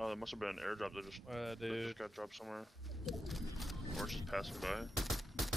Oh, there must have been an airdrop that just, Uh, that just got dropped somewhere. Or it's just passing by.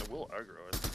It will aggro, I think.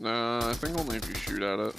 Nah, I think only if you shoot at it.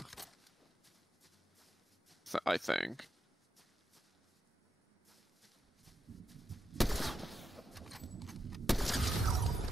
Th I think.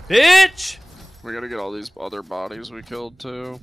Bitch! We gotta get all these other bodies we killed too.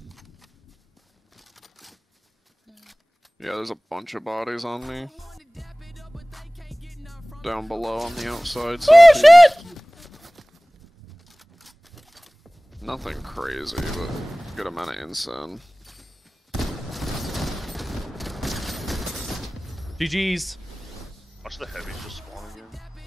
Yeah, there's a bunch of bodies on me. Down below on the outside. Oh shit! Nothing crazy, but good amount of incense. GG's. Watch the heavies just spawn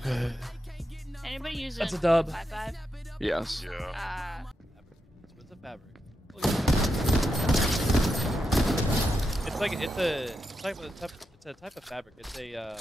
again. Anybody using That's a dub. Five five? Yes. Yeah. Uh, What's the fabric? It's like it's a it's like a type it's a type of fabric. It's a uh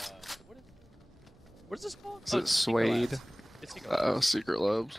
what is what is this called? Is Oh, it it's suede? Labs. It's secret. Uh oh, Secret Labs.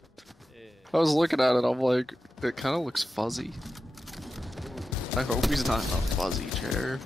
Yeah. I was looking at it, I'm like, it kind of looks fuzzy. I hope he's not in a fuzzy chair.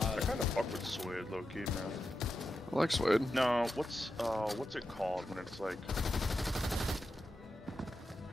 Uh, I kind of fuck with suede, low key, man. I like suede. No, what's uh, what's it called when it's like?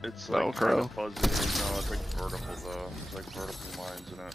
It's like kind of fuzzy. No, it's like vertical though. It's like vertical lines in it.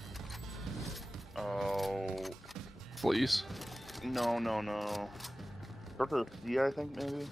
Oh, Fleece. no, no, no. Purple C, I think maybe.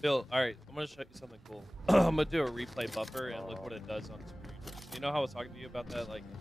Bill, all right, I'm gonna show you something cool. I'm gonna do a replay buffer and look what it does on screen. You know how I was talking to you about that, like, you,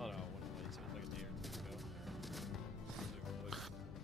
I don't know, when it was like a day or two ago.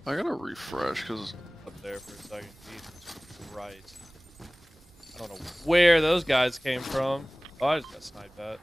I gotta refresh because Up there for a second. Jesus Christ. I don't know where those guys came from. Oh, I just got sniped at.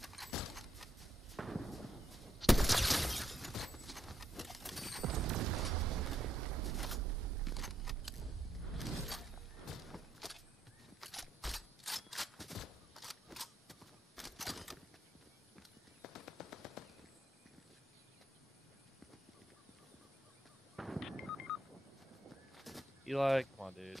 Eli, come on, dude.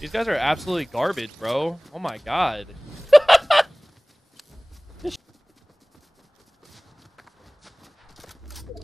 These guys are absolutely garbage, bro. Oh my god.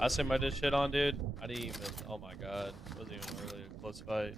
I sent my shit on, dude, I didn't even. Oh my god. It wasn't even really a close fight.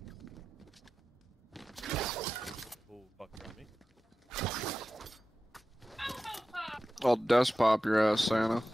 Ooh, fuck around me. I'll desk pop your ass, Santa.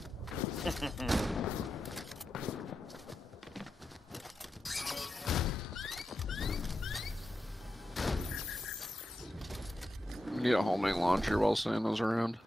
We Need a homing launcher while Santa's around.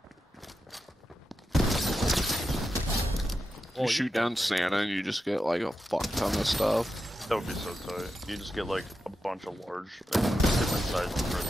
Oh, you shoot down Santa and you just get like a fuck ton of stuff. That would be so tight. You just get like a bunch of large, like, different sized.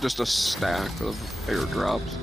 Just a stack of airdrops.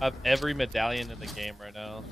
I have every medallion in the game right now.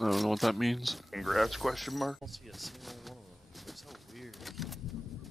I don't know what that means. Congrats? Question mark. I don't see a single one of them. They're so weird.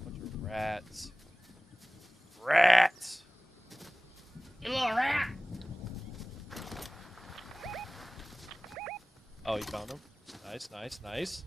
Bunch of rats. Rats! you little rat. Oh, you found them? Nice, nice, nice.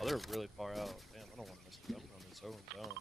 Oh, they're really far out. Damn, I don't want to miss them on this oh, open zone.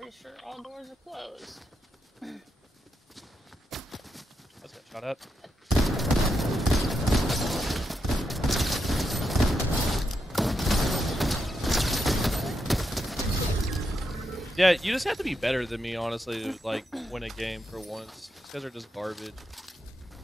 Pretty sure all doors are closed. Just got shot at. Yeah, you just have to be better than me, honestly, to like win a game for once. These guys are just garbage.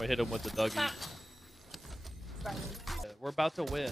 I hit them with the Dougie. Ah. Yeah, we're about to win.